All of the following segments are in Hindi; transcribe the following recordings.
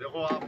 देखो आप।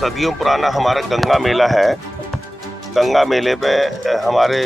सदियों पुराना हमारा गंगा मेला है। गंगा मेले पे हमारे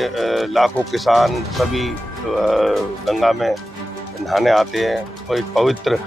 लाखों किसान सभी गंगा में नहाने आते हैं और एक पवित्र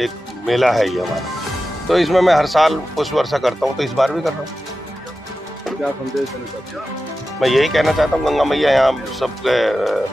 एक मेला है ये हमारा। तो इसमें मैं हर साल पुष्प वर्षा करता हूँ तो इस बार भी कर रहा हूँ। क्या संदेश देना चाहते हैं? मैं यही कहना चाहता हूँ गंगा मैया यहाँ सब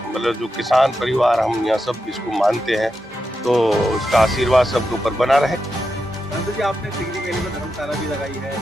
मतलब जो किसान परिवार हम यहाँ सब इसको मानते हैं तो उसका आशीर्वाद सबके ऊपर बना रहे। जी आपने टिकरी मेले में धर्मशाला भी लगाई है?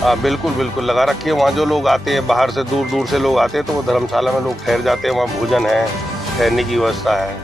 हाँ बिल्कुल बिल्कुल, लगा रखी है। वहाँ जो लोग आते हैं, बाहर से दूर दूर से लोग आते हैं तो वो धर्मशाला में लोग ठहर जाते हैं, वहाँ भोजन है, ठहरने की व्यवस्था है।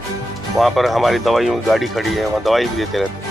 वहाँ पर हमारी दवाइयों की गाड़ी खड़ी है, वहाँ दवाई भी देते रहते हैं।